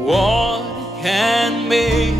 What can make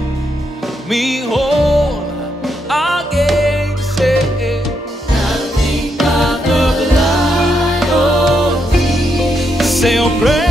me whole again? Say, Nothing but the blood of Jesus. say, oh, precious,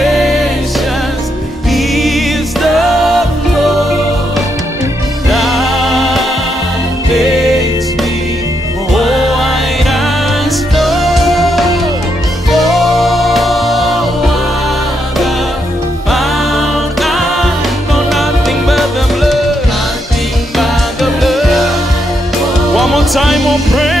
time, of precious,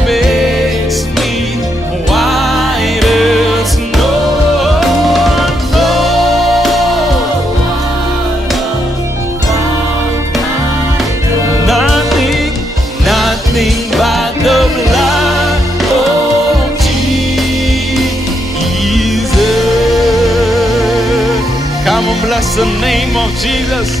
Bless the name of Jesus.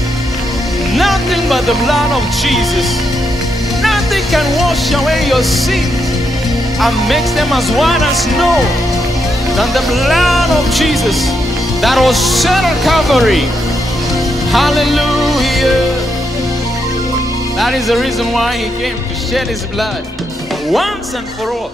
Nothing but the blood of Jesus. Nothing can wash away your sins and makes them as white as snow than the blood of Jesus that was shed on Calvary. Hallelujah. That is the reason why he came to shed his blood once and for all.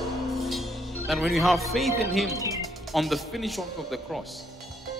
And when you have faith in him on the finished work of the cross,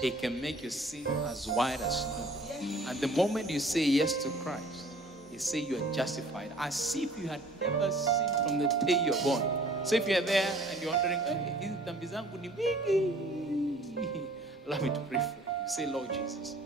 he can make your sin as white as snow. And the moment you say yes to Christ, he say you are justified as if you had never sinned from the day you're born. So if you're there and you're wondering, hey, dhambi zangu ni mingi. Allow me to pray for you. Say, Lord Jesus,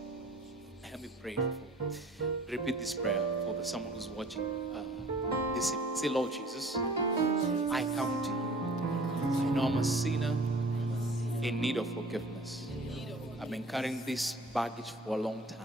Help me pray for. Repeat this prayer for the someone who's watching uh, this evening. Say, Lord Jesus, I come to you. I know I'm a sinner in need of forgiveness. I've been carrying this baggage for a long time.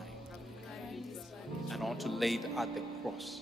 And I want to lay it at the cross.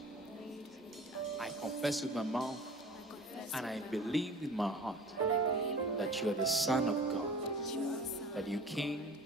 I confess with my mouth and I believe in my heart that you are the Son of God, that you came,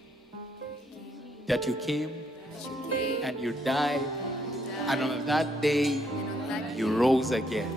that you came and you died, and on that day you rose again.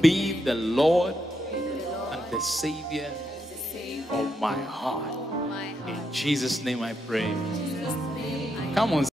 Be the Lord and the Savior of my heart. In Jesus' name I pray. Come on.